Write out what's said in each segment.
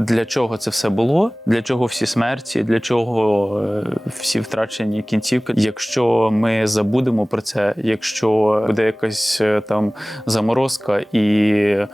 для чого це все було, для чого всі смерті, для чого е, всі втрачені кінцівки. Якщо ми забудемо про це, якщо буде якась е, там заморозка, і е,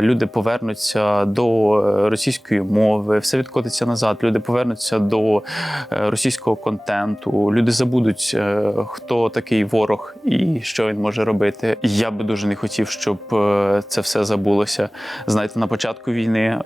люди повернуться до російської мови, все відкотиться назад. Люди повернуться до російського контенту. Люди забудуть, хто такий ворог і що він може робити. Я би дуже не хотів, щоб це все забулося. Знаєте, на початку війни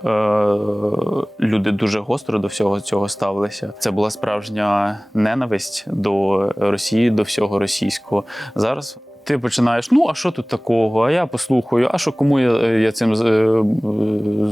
люди дуже гостро до всього цього ставилися. Це була справжня ненависть до Росії, до всього російського. Зараз. Ти починаєш, ну а що тут такого? А я послухаю, а що кому я, я цим е, е,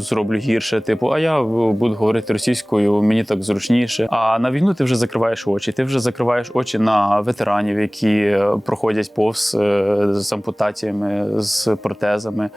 зроблю гірше? Типу, а я буду говорити російською, мені так зручніше. А на війну ти вже закриваєш очі. Ти вже закриваєш очі на ветеранів, які е, проходять повз е, з ампутаціями, з протезами.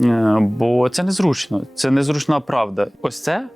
Е, Бо це незручно, це незручна правда. Ось це.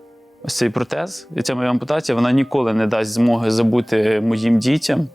Ось цей протез і ця моя ампутація, вона ніколи не дасть змоги забути моїм дітям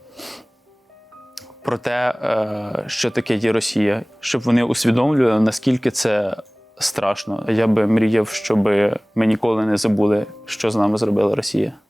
про те, е, що таке є Росія, щоб вони усвідомлювали, наскільки це страшно. Я би мріяв, щоб ми ніколи не забули, що з нами зробила Росія.